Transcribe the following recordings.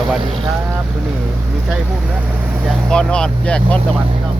สวัสดีครับคุณนี่มีชัยพุ่มนะแยกคอนฮอดแยกคอนสวรรค์พี่น้อง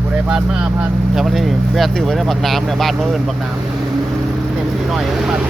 ผู้ใดผ่านมาผ่านแถวนี้แวะซื้อไว้ในผักน้ำเนี่ยบ้านเพื่อนผักน้ำนี่มันมีหน่อยนะบ้าน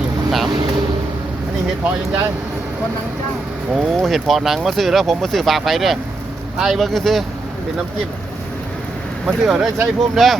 นี่ผักน้ำอันนี้เห็ดพอยังไงคนนังเจ้าโอ้เห็ดพอหนังมาซื้อแล้วผมมาซื้อฝากไปเด้อไอ้เบิ้งก็ซื้อเป็นน้ำจิ้มมาซื้อเอาได้ใช้พุ่มเด้อ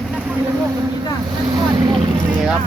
นี่ครับ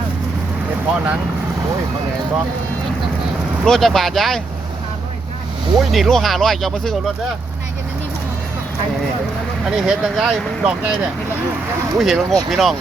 เห็ดพอหนังโอ้ยเขาไงก็โลจากบาทยาย โอ้ยนี่โลห้าร้อยจะเอามาซื้อเอารถเด้อนี่ๆอันนี้เห็ดยังไงมันดอกไงเนี่ยอุ้ยเห็ดละงกพี่น้อง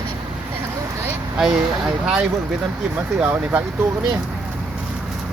ไอ้ไอ้ไทยเพิ่งเป็นน้ำจิ้มมาซื้อเอานี่ผักอีตูก็มี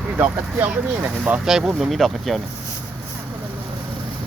นี่ดอกกระเจียวก็มีเนี่ยเห็นบอกใจพุ่มตรงนี้ดอกกระเจียวเนี่ย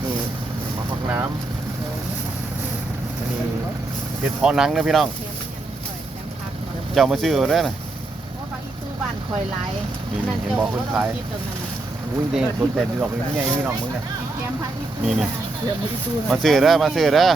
นี่มาผักน้ำอันนี้เห็ดพอหนังนะพี่น้อง เจ้ามาซื้อเอาได้อนะนี่ๆเห็นบอกคนขาย อุ้ยเด็กสนใจดอกนี้ไงพี่น้องมึงเนี่ยนี่นี่มาซื้อเด้อมาซื้อเด้อ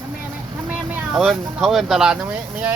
ถ้าแม่ไม่เอาเขาเอิ้นเขาเอิ้นตลาดนะไม่ไม่ไง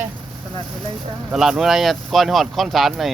ตลาดอะไรจ้าตลาดเมื่อไรเนี่ยก้อนหอดข้อนสารใน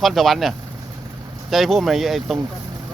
ข้อนสวรรค์เนี่ยใจพุ่มในไอ้ตรง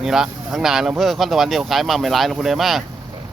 นี่ละทางหนาอำเภอข้อนสวรรค์เดียวขายมาไม่หลายเราพูดเลยมา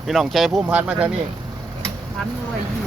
พี่น้องใจพุ่มพันมาเท่านี้พันรวยอยู่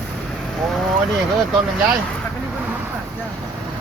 โอ้นี่คือต้นยังไงตะกันนี่ก็น้ำตาลจ้า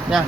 เนี่ย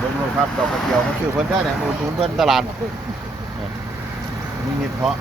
ไปชื่อของพี่ของแต่มันนะเบิ้งดูครับดอกกระเจียวเขาซื้อเพิ่นได้เนี่ยอุดหนุนเพิ่นตลาดนี่เห็ดเพาะ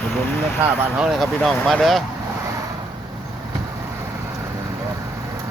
อุดหนุนแม่ค้าบ้านเขาเลยครับพี่น้องมาเด้อ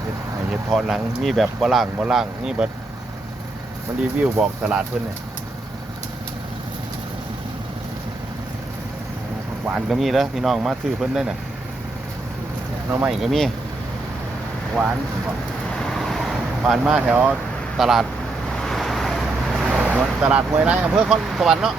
เห็ดเห็ดเพอหนังมีแบบบ่ล่างบ่ล่างนี่เบิดมันรีวิวบอกตลาดเพิ่นเนี่ยหวานก็มีแล้วพี่น้องมาซื้อเพิ่นได้น่ะหน้องใหม่ก็มี หวาน ผ่านมาแถวตลาด ตลาดห้วยไรอำเภอคอนสวรรค์เนาะ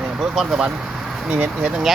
นี่อำเภอคอนสวรรค์นี่เห็นเห็นยังไง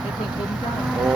ไปติดคุณจ้าโอ้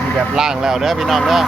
มีแบบล่างแล้วเด้อพี่น้องเด้อ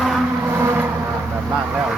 แบบล่างแล้ว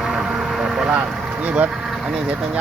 แบบบ่ล่างนี่เบิดอันนี้เห็ดยังไง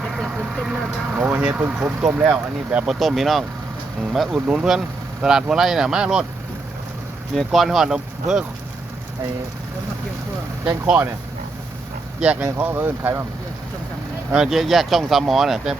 ไปติดคุณเต็มเลยจ้าโอ้เห็ดเพิ่งขมต้มแล้ว อันนี้แบบบ่ต้มพี่น้องมาอุดหนุนเพื่อนตลาดหัวไรน่ะมารถเนี่ยก้อนหอดอำเภอไอ้คนมาเกี่ยวตัวแกงข้อเนี่ย แยกกันเขาเอิ้นขายบ้างเอ่ออแยกช่องสามหมอเนี่ยแต่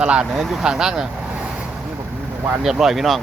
ตลาดเนี่ยอยู่ข้างทางเนี่ยนี่บอกวานเรียบร้อยพี่น้อง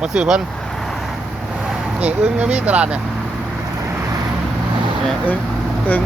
มาซื้อเพิ่นนี่อึ้งก็มีตลาดเนี่ยนี่อึ้งอึ้ง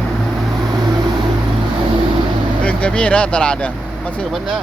อึ้งก็มีนะตลาดเนี่ยมาซื้อเพิ่นนะ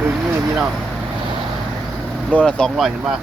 อึ้งนี่พี่น้องโลละสองร้อยเห็นป่ะ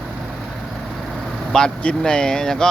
บาทกินในอย่างก็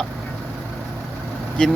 กิน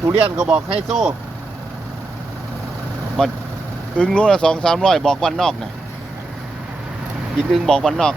ทุเรียนก็บอกให้โซ่ บัดอึ้งรู้ละสองสามร้อยบอกวันนอกนะกินอึ้งบอกวันนอก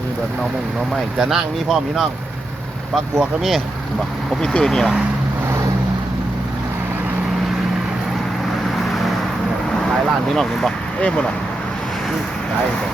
นี่แบบน้องมงน้องไม่จะนั่งมีพ่อมีน้องปักบัวก็มีบอกผมพี่ซื้อนี่ละขายร้านพี่น้องเห็นบอกเอ๊ะหมดอะขายบ่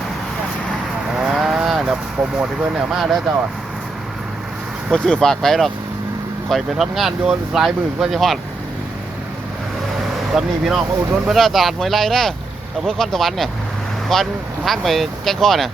อ่าเดี๋ยวโปรโมทให้เพื่อนเนี่ยมาแล้วเจ้าอะก็ซื้อฝากไปหรอกข่อยไปทำงานโยนลายมือก็จะฮอด ตอนนี้พี่น้องมาอุดหนุนไปได้ตลาดหวยไร่ได้อำเภอคอนสวรรค์เนี่ยก่อนพักไปแก้งข้อเนี่ย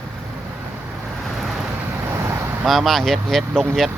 มามาเห็ดเห็ดดงเห็ด